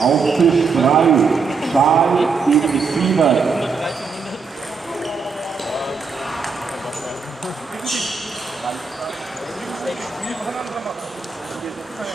Auf Tisch 3, Schal gegen Siebert.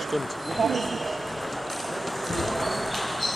Stimmt.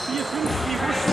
4, 5, 4, 5.